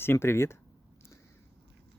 Всім привіт!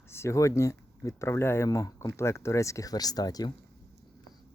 Сьогодні відправляємо комплект турецьких верстатів.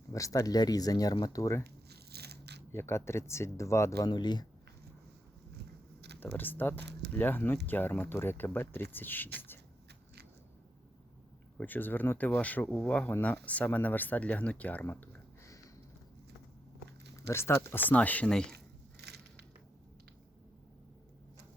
Верстат для різання арматури, яка 3220. Та верстат для гнуття арматури КБ-36. Хочу звернути вашу увагу на, саме на верстат для гнуття арматури. Верстат оснащений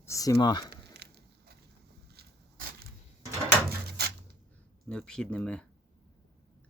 всіма необхідними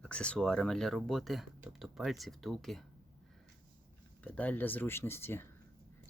аксесуарами для роботи, тобто пальці, втулки, педаль для зручності,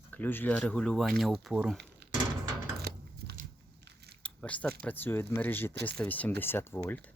ключ для регулювання опору. Верстат працює в мережі 380 вольт.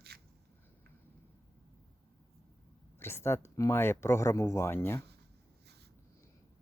Верстат має програмування,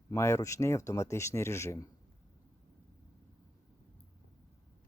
має ручний автоматичний режим.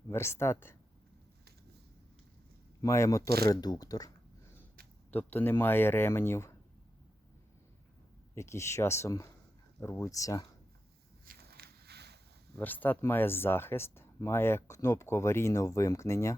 Верстат має мотор-редуктор, тобто немає ременів, які з часом рвуться. Верстат має захист, має кнопку аварійного вимкнення.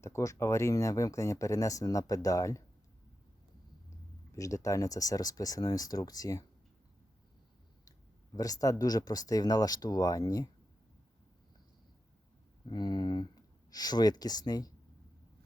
Також аварійне вимкнення перенесено на педаль. Більш детально це все розписано в інструкції. Верстат дуже простий в налаштуванні. Швидкісний.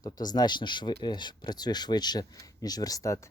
Тобто значно шви... е, працює швидше, ніж верстат,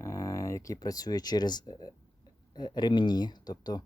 е, який працює через е, ремні, тобто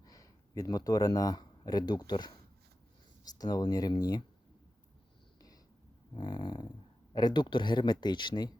від мотора на редуктор встановлені ремні. Редуктор герметичний,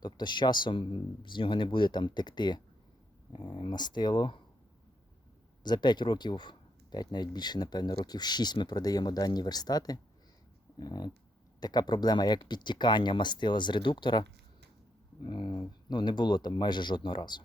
тобто з часом з нього не буде там текти мастило. За 5 років, 5 навіть більше, напевно, років 6 ми продаємо дані верстати. Така проблема, як підтікання мастила з редуктора, ну, не було там майже жодного разу.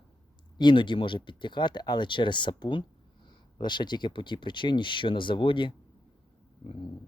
Іноді може підтікати, але через сапун, лише тільки по тій причині, що на заводі м,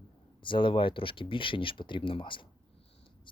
заливають трошки більше, ніж потрібно масло.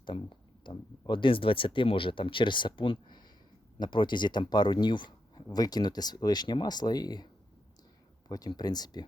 Там, там, один з 20 може там, через сапун на протязі там, пару днів викинути лишнє масло і потім, в принципі,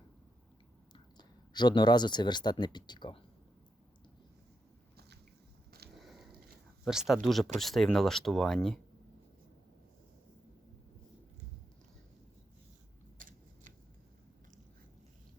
жодного разу цей верстат не підтікав. Верстат дуже простий в налаштуванні.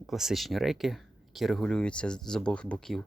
Класичні рейки, які регулюються з обох боків.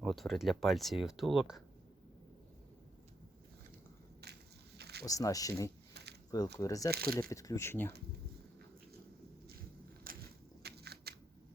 Отвори для пальців і втулок. Оснащений пилкою розеткою для підключення.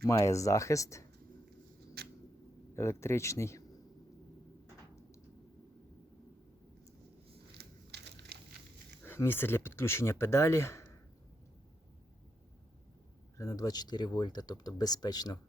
Має захист електричний. Місце для підключення педалі. Вже на 24 вольта, тобто безпечно.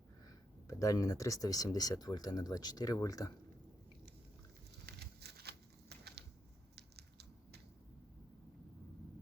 Педаль не на 380 вольт, а на 24 вольта.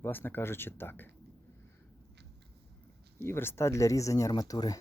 Власне кажучи, так. І верстат для різання арматури.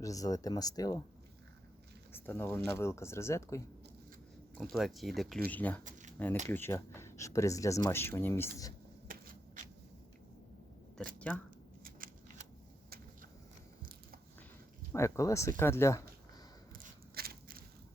Вже залите мастило. Встановлена вилка з розеткою. В комплекті йде ключ для, е, не ключ, а шприц для змащування місць тертя. Має колесика для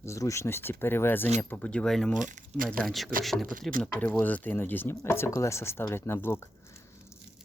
зручності перевезення по будівельному майданчику, якщо не потрібно перевозити, іноді знімаються колеса, ставлять на блок.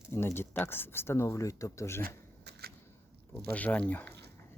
Іноді так встановлюють, тобто вже по бажанню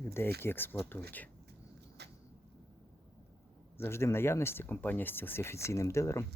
людей, які експлуатують. Завжди в наявності компанія Steel є офіційним дилером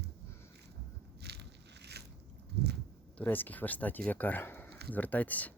турецьких верстатів Якар. Звертайтеся.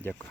Дякую.